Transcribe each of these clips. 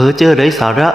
พ้อเจอไร้สาระ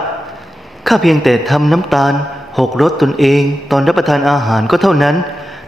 ข้าเพียงแต่ทำน้ำตาล หกรสตนเอง ตอนรับประทานอาหารก็เท่านั้น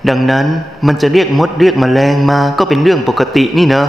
ดังนั้นมันจะเรียกมดเรียกมแมลงมาก็เป็นเรื่องปกตินี่นะ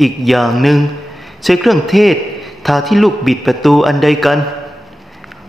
อีกอย่างหนึ่งใช้เครื่องเทศทาที่ลูกบิดประตูอันใดกัน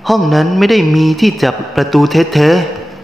ห้องนั้นไม่ได้มีที่จับประตูแท้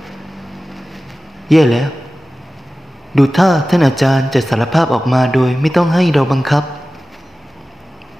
ๆแย่แล้ว ดูท่าท่านอาจารย์จะสารภาพออกมาโดยไม่ต้องให้เราบังคับ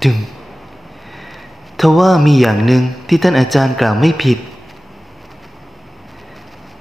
จึง ทว่ามีอย่างหนึ่งที่ท่านอาจารย์กล่าวไม่ผิด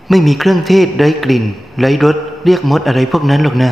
ไม่มีเครื่องเทศไร้กลิ่น ไร้รสเรียกมดอะไรพวกนั้นหรอกนะ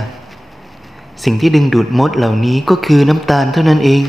สิ่งที่ดึงดูดมดเหล่านี้ก็คือน้ำตาลเท่านั้นเอง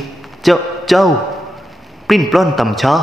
เจ้าเจ้า ปลิ้นปล้อนต่ำช้า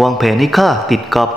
วางแผนให้ข้าติดกับ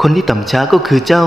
คนที่ต่ำช้าก็คือเจ้า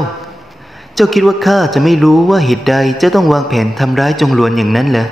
เจ้าคิดว่าข้าจะไม่รู้ว่าเหตุใดจะต้องวางแผนทำร้ายจงหลวนอย่างนั้นเหรอ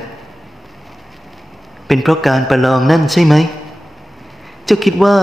เป็นเพราะการประลองนั่นใช่ไหม เจ้าคิดว่า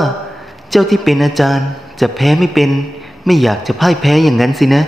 เจ้าที่เป็นอาจารย์จะแพ้ไม่เป็น ไม่อยากจะพ่ายแพ้อย่างนั้นสินะ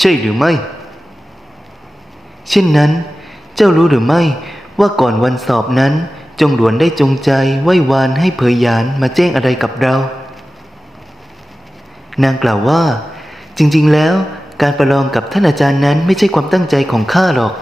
ใช่หรือไม่ เช่นนั้น เจ้ารู้หรือไม่ว่าก่อนวันสอบนั้น จงหลวนได้จงใจไหว้วานให้เผยยานมาแจ้งอะไรกับเรา นางกล่าวว่า จริง ๆ แล้วการประลองกับท่านอาจารย์นั้นไม่ใช่ความตั้งใจของข้าหรอก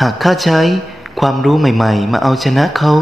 หากข้าใช้ ความรู้ใหม่ๆ มาเอาชนะเขา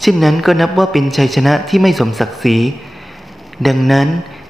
เช่นนั้นก็นับว่าเป็นชัยชนะที่ไม่สมศักดิ์ศรี ดังนั้น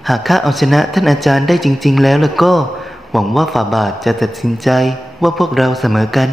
หากข้าเอาชนะท่านอาจารย์ได้จริง ๆ แล้วแล้วก็ หวังว่าฝ่าบาทจะตัดสินใจว่าพวกเราเสมอกัน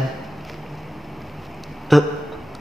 เออ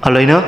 อะไรเนาะ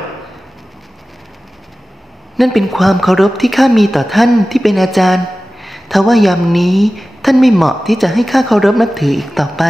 นั่นเป็นความเคารพที่ข้ามีต่อท่านที่เป็นอาจารย์ทว่ายามนี้ท่านไม่เหมาะที่จะให้ข้าเคารพนับถืออีกต่อไป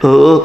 เออ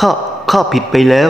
ข้า ข้าผิดไปแล้ว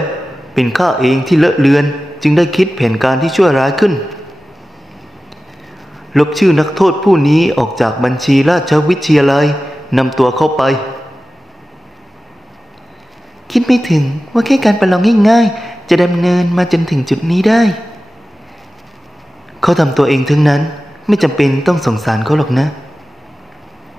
เป็นข้าเองที่เลอะเลือน จึงได้คิดแผนการที่ชั่วร้ายขึ้น ลบชื่อนักโทษผู้นี้ออกจากบัญชีราชวิทยาลัยนำตัวเข้าไป คิดไม่ถึงว่าแค่การประลองง่ายๆ จะดำเนินมาจนถึงจุดนี้ได้ เขาทำตัวเองทั้งนั้นไม่จำเป็นต้องสงสารเขาหรอกนะ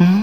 อืม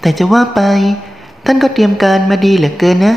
แต่จะว่าไป ท่านก็เตรียมการมาดีเหลือเกินนะ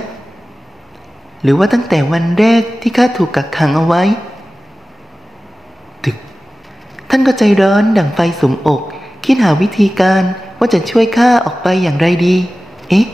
หรือว่าตั้งแต่วันแรกที่ข้าถูกกักขังเอาไว้ ตึก ท่านก็ใจร้อนดั่งไฟสมอก คิดหาวิธีการว่าจะช่วยข้าออกไปอย่างไรดี เอ๊ะ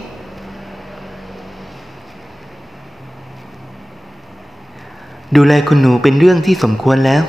ดูแลคุณหนูเป็นเรื่องที่สมควรแล้ว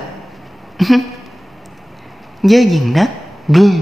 เย่อหยิ่งนะบึ้ง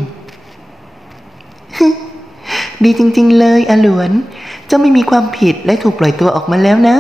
ดีจริง ๆ เลยอหลวน เจ้าไม่มีความผิดและถูกปล่อยตัวออกมาแล้วนะ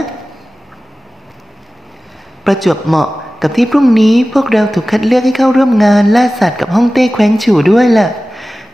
ประจวบเหมาะกับที่พรุ่งนี้พวกเราถูกคัดเลือกให้เข้าร่วมงานล่าสัตว์กับฮ่องเต้แคว้นฉู่ด้วยล่ะ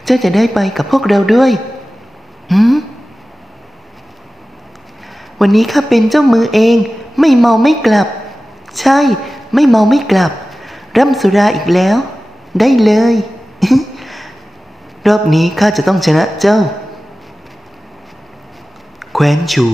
เจ้าจะได้ไปกับพวกเราด้วยหืมวันนี้ข้าเป็นเจ้ามือเอง ไม่เมาไม่กลับ ใช่ ไม่เมาไม่กลับ ร่ำสุราอีกแล้ว ได้เลย รอบนี้ข้าจะต้องชนะเจ้า ว้นชู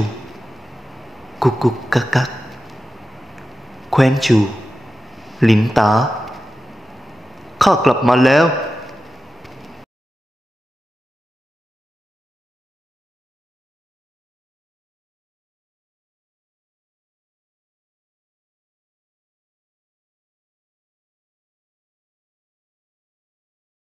กุกกุกกักกักแคว้นชู หลินตา ข้ากลับมาแล้ว